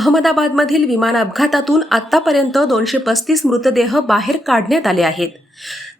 अहमदाबादमधील विमान अपघातातून आतापर्यंत दोनशे पस्तीस मृतदेह बाहेर काढण्यात आले आहेत.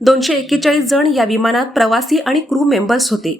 दोनशे एक्केचाळीस जण या विमानात प्रवासी आणि क्रू मेंबर्स होते.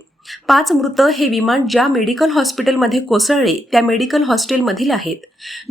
पाच मृत हे विमान ज्या मेडिकल हॉस्पिटलमध्ये कोसळले त्या मेडिकल हॉस्टेलमधील आहेत.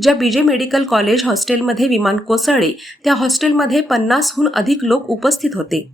ज्या बीजे मेडिकल कॉलेज हॉस्टेलमध्ये विमान कोसळले त्या हॉस्टेलमध्ये पन्नासहून अधिक लोक उपस्थित होते.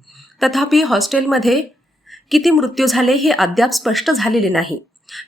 तथापि हॉस्टेलमध्ये किती मृत्यू झाले हे अद्याप स्पष्ट झालेले नाही.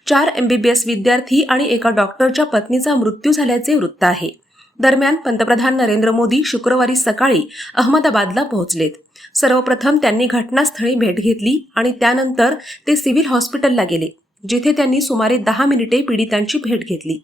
चार एमबीबीएस विद्यार्थी आणि एका डॉक्टरच्या पत्नीचा मृत्यू झाल्याचे वृत्त आहे. दरम्यान पंतप्रधान नरेंद्र मोदी शुक्रवारी सकाळी अहमदाबादला पोहोचलेत. सर्वप्रथम त्यांनी घटनास्थळी भेट घेतली आणि त्यानंतर ते सिव्हिल हॉस्पिटलला गेले जिथे त्यांनी सुमारे दहा मिनिटे पीडितांची भेट घेतली.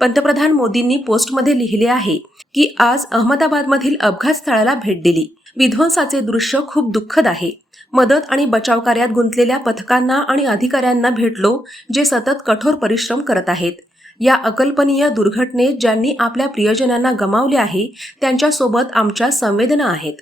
पंतप्रधान मोदींनी पोस्टमध्ये लिहिले आहे की आज अहमदाबादमधील अपघात स्थळाला भेट दिली. विध्वंसाचे दृश्य खूप दुःखद आहे. मदत आणि बचाव कार्यात गुंतलेल्या पथकांना आणि अधिकाऱ्यांना भेटलो जे सतत कठोर परिश्रम करत आहेत. या अकल्पनीय दुर्घटनेत ज्यांनी आपल्या प्रियजनांना गमावले आहे त्यांच्यासोबत आमच्या संवेदना आहेत.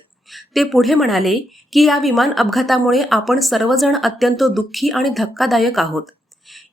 ते पुढे म्हणाले की या विमान अपघातामुळे आपण सर्वजण अत्यंत दुःखी आणि धक्कादायक आहोत.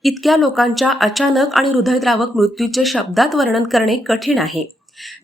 इतक्या लोकांच्या अचानक आणि हृदयद्रावक मृत्यूचे शब्दात वर्णन करणे कठीण आहे.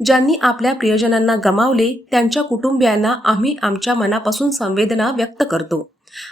ज्यांनी आपल्या प्रियजनांना गमावले त्यांच्या कुटुंबियांना आम्ही आमच्या मनापासून संवेदना व्यक्त करतो.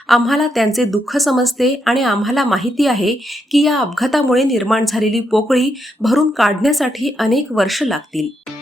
आम्हाला त्यांचे दुःख समजते आणि आम्हाला माहिती आहे की या अपघातामुळे निर्माण झालेली पोकळी भरून काढण्यासाठी अनेक वर्ष लागतील.